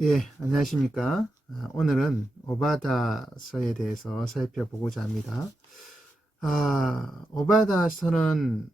예, 안녕하십니까. 아, 오늘은 오바다서에 대해서 살펴보고자 합니다. 아, 오바다서는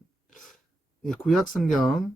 이 구약 성경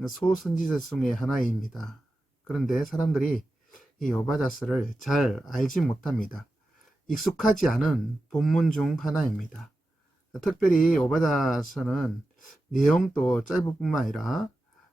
소선지자 중의 하나입니다. 그런데 사람들이 이 오바다서를 잘 알지 못합니다. 익숙하지 않은 본문 중 하나입니다. 특별히 오바다서는 내용도 짧을 뿐만 아니라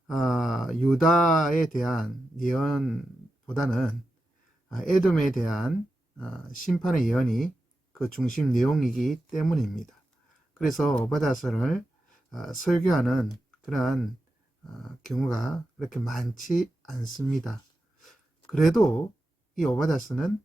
아, 유다에 대한 예언 보다는 아, 에돔에 대한 아, 심판의 예언이 그 중심 내용이기 때문입니다. 그래서 오바다서를 아, 설교하는 그러한 아, 경우가 그렇게 많지 않습니다. 그래도 이 오바다서는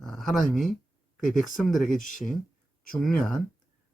아, 하나님이 그의 백성들에게 주신 중요한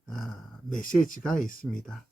아, 메시지가 있습니다.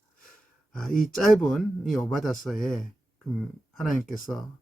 아, 이 짧은 이 오바다서에 그 하나님께서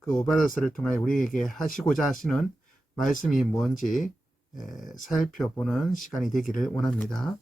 그 오바다서를 통하여 우리에게 하시고자 하시는 말씀이 뭔지 에, 살펴보는 시간이 되기를 원합니다.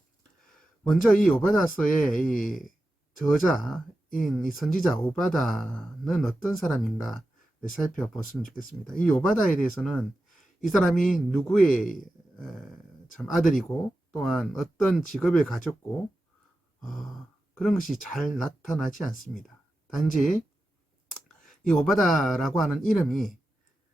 먼저 이 오바다서의 이 저자인 이 선지자 오바다는 어떤 사람인가 살펴봤으면 좋겠습니다. 이 오바다에 대해서는 이 사람이 누구의 에, 참 아들이고 또한 어떤 직업을 가졌고 어, 그런 것이 잘 나타나지 않습니다. 단지 이 오바다라고 하는 이름이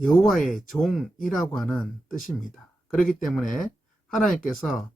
여호와의 종이라고 하는 뜻입니다. 그렇기 때문에 하나님께서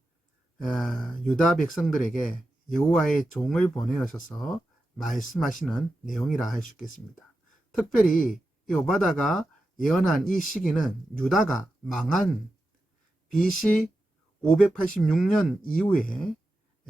유다 백성들에게 여호와의 종을 보내셔서 말씀하시는 내용이라 할 수 있겠습니다. 특별히 이 오바다가 예언한 이 시기는 유다가 망한 BC 586년 이후에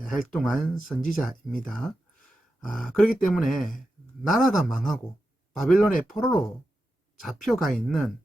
활동한 선지자입니다. 아, 그렇기 때문에 나라가 망하고 바벨론의 포로로 잡혀가 있는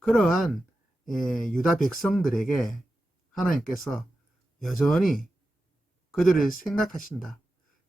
그러한 예, 유다 백성들에게 하나님께서 여전히 그들을 생각하신다.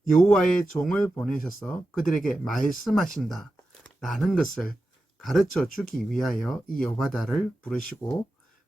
여호와의 종을 보내셔서 그들에게 말씀하신다. 라는 것을 가르쳐 주기 위하여 이 여바다를 부르시고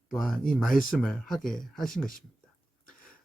또한 이 말씀을 하게 하신 것입니다.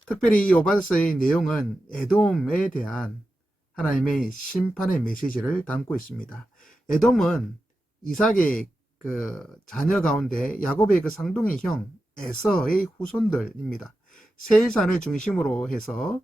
특별히 이 오바다서의 내용은 에돔에 대한 하나님의 심판의 메시지를 담고 있습니다. 에돔은 이삭의 그 자녀 가운데 야곱의 그 상동의 형 에서의 후손들입니다. 세일산을 중심으로 해서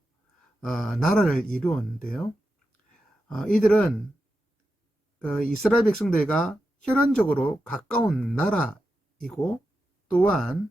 어, 나라를 이루었는데요. 어, 이들은 그 이스라엘 백성들과 혈연적으로 가까운 나라이고 또한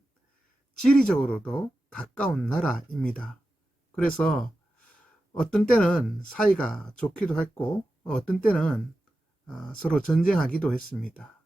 지리적으로도 가까운 나라입니다. 그래서 어떤 때는 사이가 좋기도 했고 어떤 때는 어, 서로 전쟁하기도 했습니다.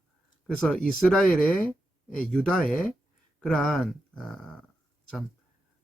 그래서 이스라엘의 유다의 그러한 어, 참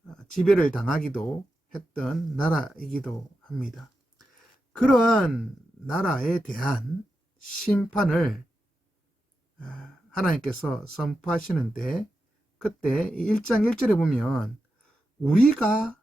어, 지배를 당하기도 했던 나라이기도 합니다. 그러한 나라에 대한 심판을 하나님께서 선포하시는데 그때 1장 1절에 보면 우리가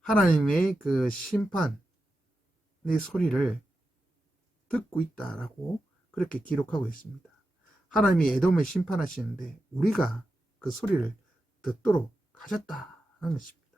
하나님의 그 심판의 소리를 듣고 있다라고 그렇게 기록하고 있습니다. 하나님이 에돔을 심판하시는데 우리가 그 소리를 듣도록 하셨다는 것입니다.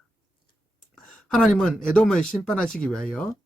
하나님은 에돔을 심판하시기 위하여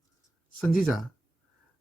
선지자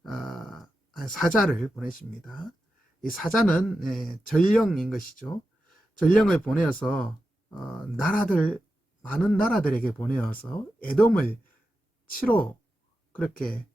아, 사자를 보내십니다. 이 사자는 예, 전령인 것이죠. 전령을 보내어서 어, 나라들 많은 나라들에게 보내어서 에돔을 치러 그렇게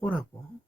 오라고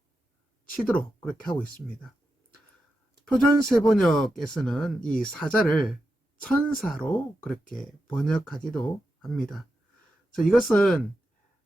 치도록 그렇게 하고 있습니다. 표준세 번역에서는 이 사자를 천사로 그렇게 번역하기도 합니다. 그래서 이것은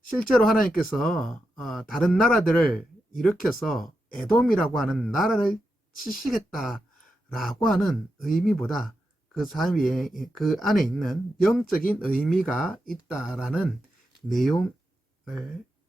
실제로 하나님께서 어, 다른 나라들을 일으켜서 에돔이라고 하는 나라를 치시겠다 라고 하는 의미보다 그 사이에 그 안에 있는 영적인 의미가 있다라는 내용을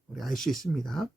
우리 알 수 있습니다.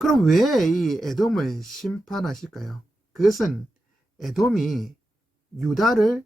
그럼 왜 이 에돔을 심판하실까요? 그것은 에돔이 유다를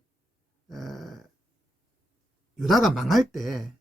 유다가 망할 때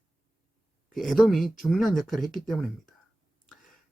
그 에돔이 중요한 역할을 했기 때문입니다.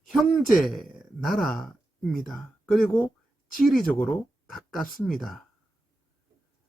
형제 나라입니다. 그리고 지리적으로 가깝습니다.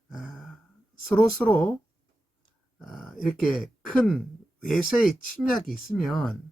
아, 서로 서로 아, 이렇게 큰 외세의 침략이 있으면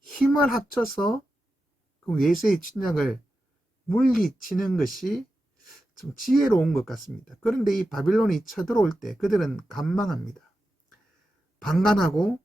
힘을 합쳐서 그 외세의 침략을 물리치는 것이 좀 지혜로운 것 같습니다. 그런데 이 바빌론이 쳐들어올 때 그들은 간망합니다. 방관하고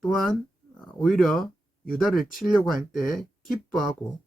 또한 오히려 유다를 치려고 할 때 기뻐하고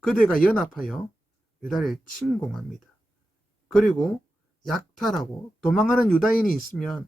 그들과 연합하여 유다를 침공합니다. 그리고 약탈하고 도망하는 유다인이 있으면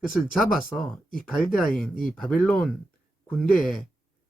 그것을 잡아서 이 갈대아인 이 바벨론 군대에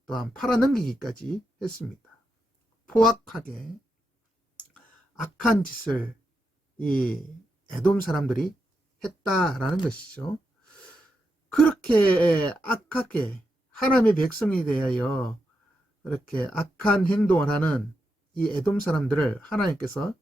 또한 팔아넘기기까지 했습니다. 포악하게 악한 짓을 이 에돔 사람들이 했다라는 것이죠. 그렇게 악하게 하나님의 백성이 대하여 이렇게 악한 행동을 하는 이 에돔 사람들을 하나님께서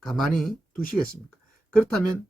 가만히 두시겠습니까? 그렇다면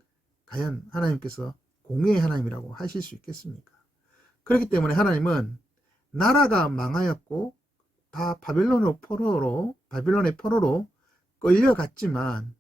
과연 하나님께서 공의의 하나님이라고 하실 수 있겠습니까? 그렇기 때문에 하나님은 나라가 망하였고 다 바벨론으로 포로로 바벨론의 포로로 끌려갔지만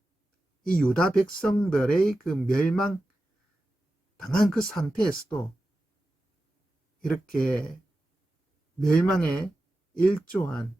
이 유다 백성들의 그 멸망 당한 그 상태에서도 이렇게 멸망에 일조한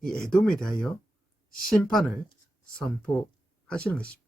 이 에돔에 대하여 심판을 선포하시는 것입니다.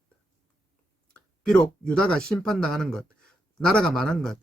비록 유다가 심판당하는 것, 나라가 많은 것,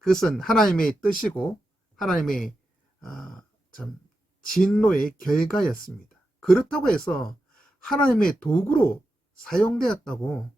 그것은 하나님의 뜻이고 하나님의 아, 참 진노의 결과였습니다. 그렇다고 해서 하나님의 도구로 사용되었다고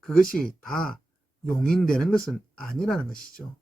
그것이 다 용인되는 것은 아니라는 것이죠.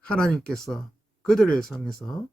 하나님께서 그들을 통해서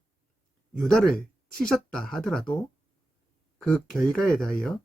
유다를 치셨다 하더라도 그 결과에 대하여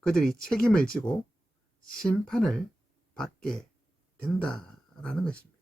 그들이 책임을 지고 심판을 받게 된다라는 것입니다.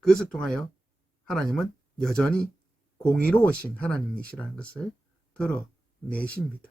그것을 통하여 하나님은 여전히 공의로우신 하나님이시라는 것을 드러내십니다.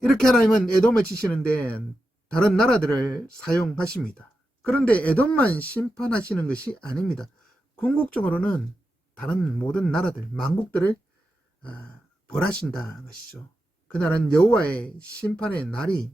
이렇게 하나님은 에돔을 치시는데 다른 나라들을 사용하십니다. 그런데 에돔만 심판하시는 것이 아닙니다. 궁극적으로는 다른 모든 나라들, 만국들을 아, 벌하신다는 것이죠. 그날은 여호와의 심판의 날이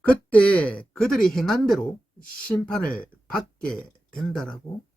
그때 그들이 행한 대로 심판을 받게 된다라고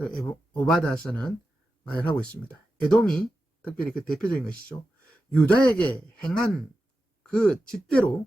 그 오바다서는 말을 하고 있습니다. 에돔이 특별히 그 대표적인 것이죠. 유다에게 행한 그 짓대로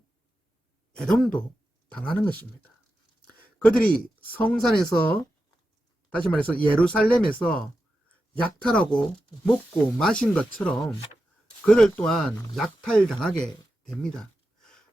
에돔도 당하는 것입니다. 그들이 성산에서 다시 말해서 예루살렘에서 약탈하고 먹고 마신 것처럼 그들 또한 약탈당하게 됩니다.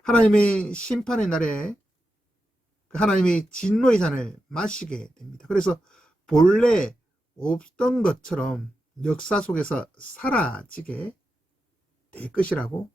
하나님의 심판의 날에 그 하나님의 진노의 잔을 마시게 됩니다. 그래서 본래 없던 것처럼 역사 속에서 사라지게 될 것이라고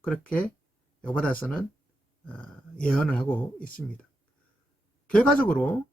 그렇게 여바다서는 어, 예언을 하고 있습니다. 결과적으로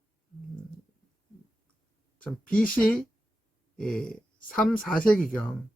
좀 BC 3, 4세기경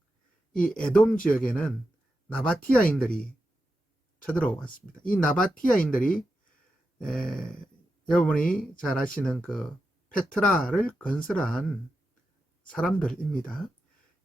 이 에돔 지역에는 나바티아인들이 쳐들어왔습니다. 이 나바티아인들이 에, 여러분이 잘 아시는 그 페트라를 건설한 사람들입니다.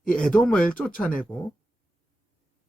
이 에돔을 쫓아내고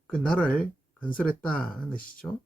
그 나라를 건설했다는 것이죠.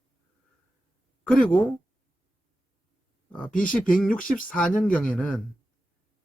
그리고 BC 어, 164년경에는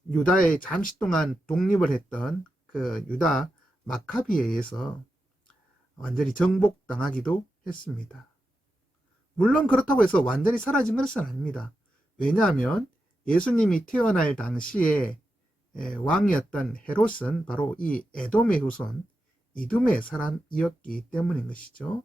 유다에 잠시 동안 독립을 했던 그 유다 마카비에 의해서 완전히 정복당하기도 했습니다. 물론 그렇다고 해서 완전히 사라진 것은 아닙니다. 왜냐하면 예수님이 태어날 당시에 왕이었던 헤롯은 바로 이 에돔의 후손 이둠의 사람이었기 때문인 것이죠.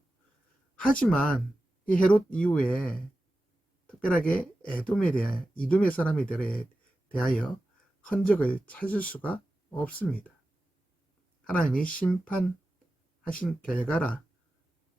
하지만 이 헤롯 이후에 특별하게 에돔에 대해 이둠의 사람에 대하여 흔적을 찾을 수가 없습니다. 하나님이 심판하신 결과라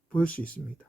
볼 수 있습니다.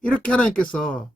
이렇게 하나님께서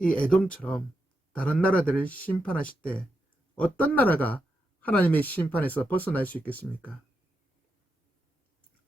이 에돔처럼 다른 나라들을 심판하실 때 어떤 나라가 하나님의 심판에서 벗어날 수 있겠습니까?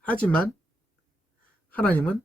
하지만 하나님은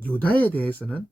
유다에 대해서는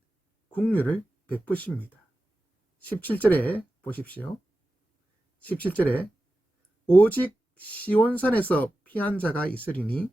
국류를 베푸십니다. 17절에 보십시오. 17절에 오직 시온산에서 피한 자가 있으리니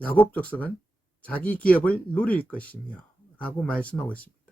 야곱 족속은 자기 기업을 누릴 것이며 라고 말씀하고 있습니다.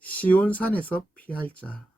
시온산에서 피할 자.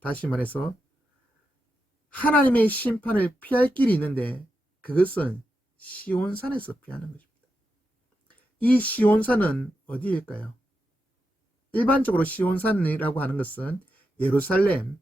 다시 말해서 하나님의 심판을 피할 길이 있는데 그것은 시온산에서 피하는 것입니다. 이 시온산은 어디일까요? 일반적으로 시온산이라고 하는 것은 예루살렘,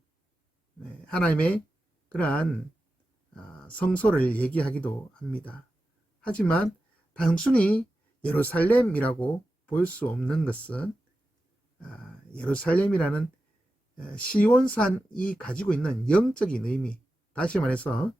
네, 하나님의 그러한 아, 성소를 얘기하기도 합니다. 하지만 단순히 예루살렘이라고 볼 수 없는 것은 아, 예루살렘이라는 시온산이 가지고 있는 영적인 의미, 다시 말해서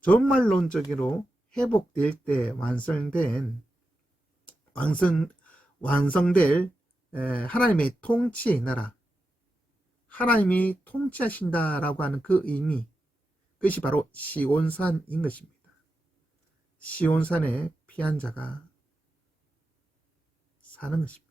전말론적으로 회복될 때 완성된 완성 완성될 하나님의 통치의 나라, 하나님이 통치하신다라고 하는 그 의미, 그것이 바로 시온산인 것입니다. 시온산에 피한 자가 사는 것입니다.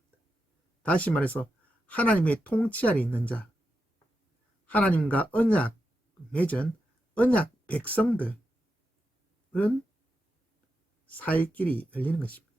다시 말해서 하나님의 통치 아래 있는 자, 하나님과 언약 맺은 언약 백성들은 살 길이 열리는 것입니다.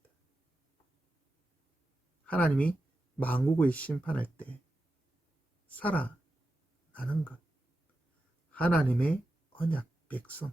하나님이 망국을 심판할 때 살아나는 것. 하나님의 언약 백성.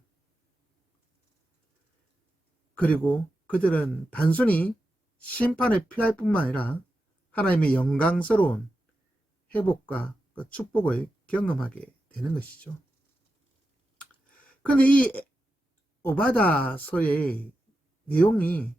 그리고 그들은 단순히 심판을 피할 뿐만 아니라 하나님의 영광스러운 회복과 그 축복을 경험하게 되는 것이죠. 그런데 이 오바다서의 내용이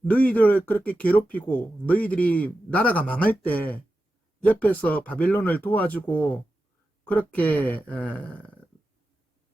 너희들을 그렇게 괴롭히고 너희들이 나라가 망할 때 옆에서 바빌론을 도와주고 그렇게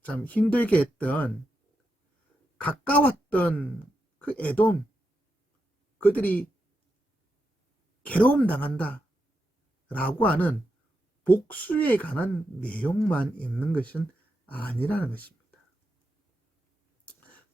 참 힘들게 했던 가까웠던 그 애돔 그들이 괴로움 당한다 라고 하는 복수에 관한 내용만 있는 것은 아니라는 것입니다.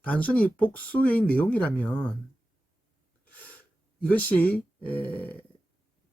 단순히 복수의 내용이라면 이것이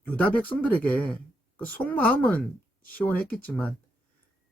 유다 백성들에게 그 속마음은 시원했겠지만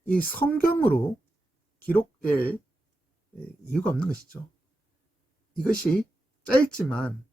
이 성경으로 기록될 이유가 없는 것이죠. 이것이 짧지만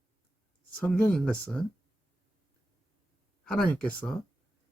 성경인 것은 하나님께서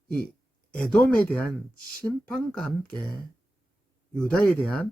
이 에돔에 대한 심판과 함께 유다에 대한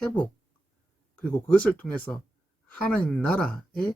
회복 그리고 그것을 통해서 하나님 나라의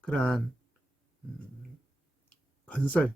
그러한 음, 건설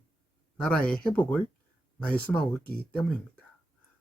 나라의 회복을 말씀하고 있기 때문입니다.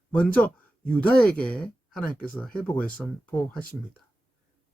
먼저 유다에게 하나님께서 회복을 선포하십니다.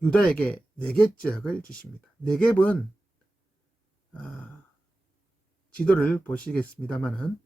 유다에게 네개 지역을 주십니다. 네개은 아, 지도를 보시겠습니다만은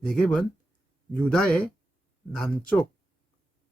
네개은 유다의 남쪽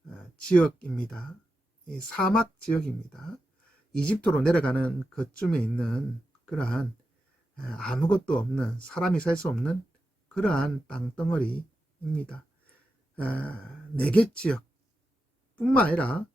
아, 지역입니다. 사막 지역입니다. 이집트로 내려가는 그쯤에 있는 그러한 아무것도 없는 사람이 살 수 없는 그러한 땅덩어리입니다. 네개 지역 뿐만 아니라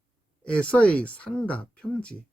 에서의 산과 평지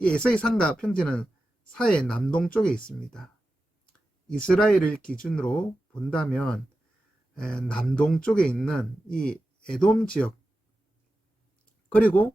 이 에서의 산과 평지는 사해 남동쪽에 있습니다. 이스라엘을 기준으로 본다면 남동쪽에 있는 이 에돔 지역 그리고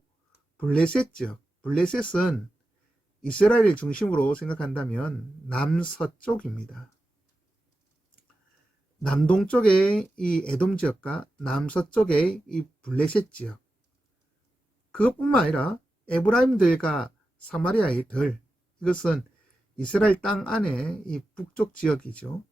블레셋 지역 블레셋은 이스라엘을 중심으로 생각한다면 남서쪽입니다. 남동쪽의 이 에돔 지역과 남서쪽의 이 블레셋 지역 그것뿐만 아니라 에브라임들과 사마리아의 들 이것은 이스라엘 땅 안에 이 북쪽 지역이죠.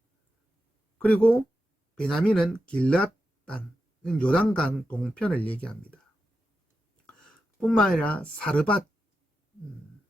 그리고 베냐민은 길랏 땅, 요단강 동편을 얘기합니다. 뿐만 아니라 사르밧, 음,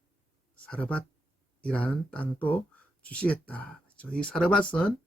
사르밧이라는 땅도 주시겠다. 그렇죠? 이 사르밧은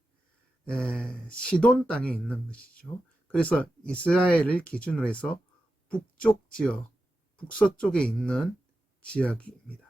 시돈 땅에 있는 것이죠. 그래서 이스라엘을 기준으로 해서 북쪽 지역, 북서쪽에 있는 지역입니다.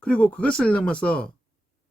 그리고 그것을 넘어서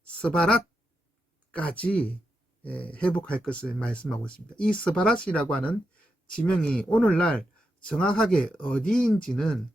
스바랏까지 회복할 것을 말씀하고 있습니다. 이 스바랏이라고 하는 지명이 오늘날 정확하게 어디인지는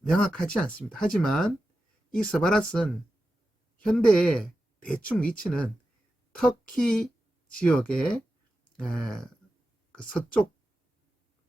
명확하지 않습니다. 하지만 이 스바랏은 현대의 대충 위치는 터키 지역의 그 서쪽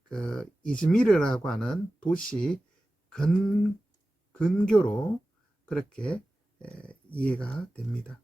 그 이즈미르라고 하는 도시 근, 근교로 그렇게 이해가 됩니다.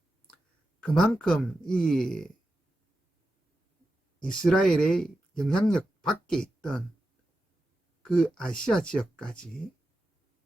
그만큼 이 이스라엘의 영향력 밖에 있던 그 아시아 지역까지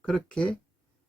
그렇게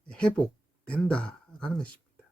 회복된다라는 것입니다.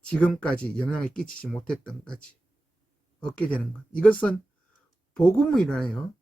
지금까지 영향을 끼치지 못했던 것까지 얻게 되는 것. 이것은 복음이라요.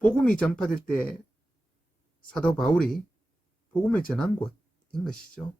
복음이 전파될 때 사도 바울이 복음을 전한 곳인 것이죠.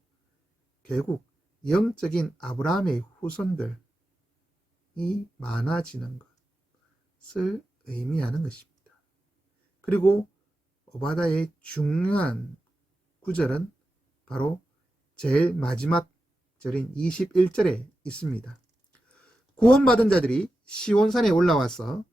결국 영적인 아브라함의 후손들이 많아지는 것을 의미하는 것입니다. 그리고 오바다의 중요한 구절은 바로 제일 마지막 절인 21절에 있습니다. 구원받은 자들이 시온산에 올라와서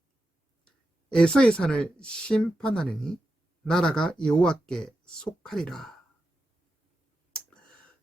에서의 산을 심판하느니 나라가 여호와께 속하리라.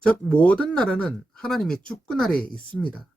즉 모든 나라는 하나님의 주권 아래에 있습니다.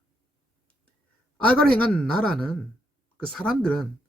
악을 행한 나라는 그 사람들은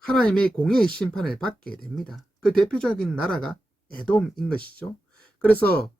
하나님의 공의의 심판을 받게 됩니다. 그 대표적인 나라가 에돔인 것이죠. 그래서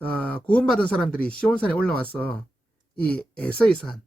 어, 구원받은 사람들이 시온산에 올라와서 이 에서의 산,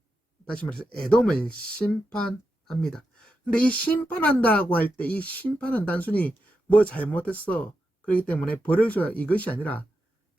다시 말해서 에돔을 심판합니다. 근데 이 심판한다고 할 때 이 심판은 단순히 뭐 잘못했어. 그렇기 때문에 벌을 줘야 이것이 아니라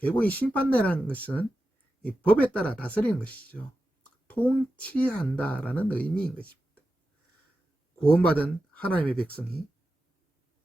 결국 이 심판내라는 것은 이 법에 따라 다스리는 것이죠. 통치한다라는 의미인 것입니다. 구원받은 하나님의 백성이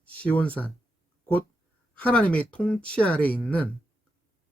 시온산, 곧 하나님의 통치 아래 있는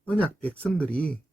언약 백성들이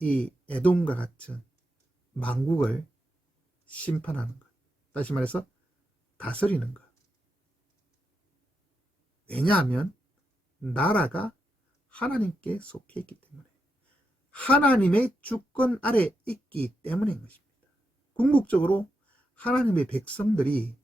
이 에돔과 같은 망국을 심판하는 것. 다시 말해서 다스리는 것. 왜냐하면 나라가 하나님께 속해 있기 때문에 하나님의 주권 아래 있기 때문인 것입니다. 궁극적으로 하나님의 백성들이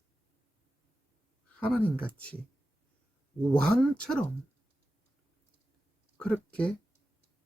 하나님같이 왕처럼 그렇게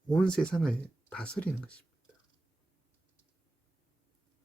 온 세상을 다스리는 것입니다.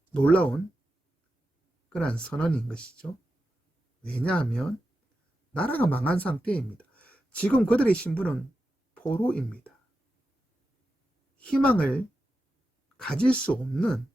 놀라운 그러한 선언인 것이죠. 왜냐하면 나라가 망한 상태입니다. 지금 그들의 신분은 포로입니다. 희망을 가질 수 없는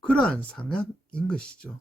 그러한 상황인 것이죠.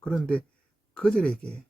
그런데 그들에게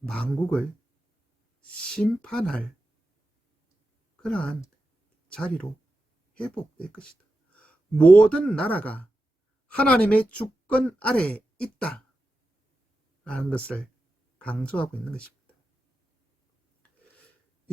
망국을 심판할 그러한 자리로 회복될 것이다. 모든 나라가 하나님의 주권 아래에 있다. 라는 것을 강조하고 있는 것입니다.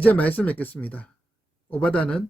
이제 말씀 맺겠습니다. 오바다는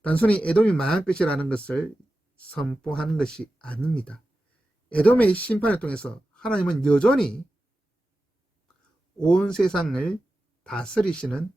단순히 에돔이 망할 것이라는 것을 선포하는 것이 아닙니다. 에돔의 심판을 통해서 하나님은 여전히 온 세상을 다스리시는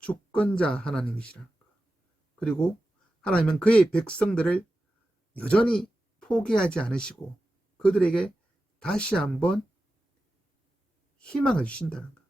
주권자 하나님이시라. 그리고 하나님은 그의 백성들을 여전히 포기하지 않으시고 그들에게 다시 한번 희망을 주신다는 것.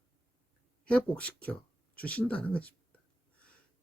회복시켜 주신다는 것입니다.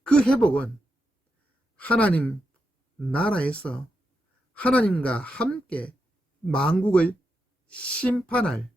그 회복은 하나님 나라에서 하나님과 함께 만국을 심판할,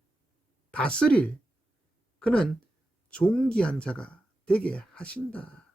다스릴 그는 존귀한 자가 되게 하신다.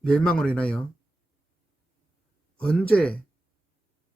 멸망으로 인하여 언제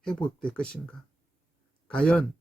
회복될 것인가? 과연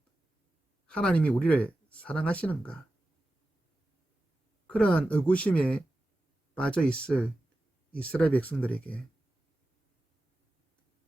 하나님이 우리를 사랑하시는가? 그러한 의구심에 빠져 있을 이스라엘 백성들에게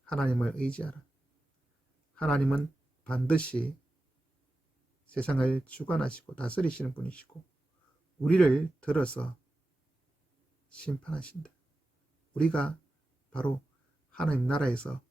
하나님을 의지하라. 하나님은 반드시 세상을 주관하시고 다스리시는 분이시고 우리를 들어서 심판하신다. 우리가 바로 하나님 나라에서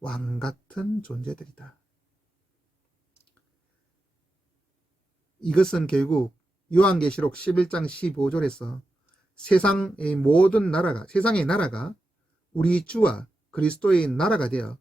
왕 같은 존재들이다. 이것은 결국 요한계시록 11장 15절에서 세상의 모든 나라가 세상의 나라가 우리 주와 그리스도의 나라가 되어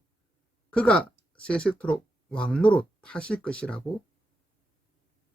그가 세세토록 왕노로 타실 것이라고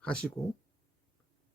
하시고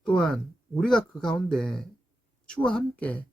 또한 우리가 그 가운데 주와 함께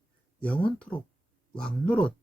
영원토록 왕노릇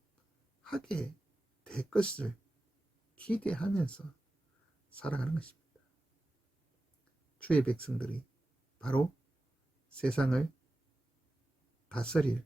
하게 될 것을 기대하면서 살아가는 것입니다. 주의 백성들이 바로 세상을 다스릴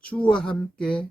주와 함께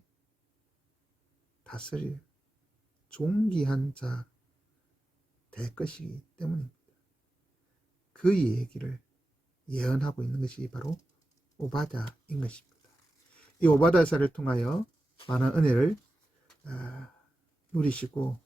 다스릴 존귀한 자 될 것이기 때문입니다. 그 얘기를 예언하고 있는 것이 바로 오바다인 것입니다. 이 오바다사를 통하여 많은 은혜를 아, 누리시고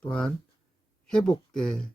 또한 회복될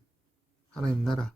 하나님 나라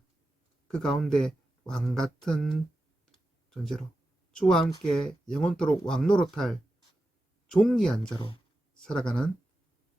그 가운데 왕 같은 존재로 주와 함께 영원토록 왕노릇할 종기한 자로 살아가는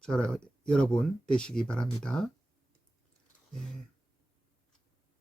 저 여러분 되시기 바랍니다. 예,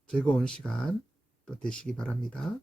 즐거운 시간 또 되시기 바랍니다.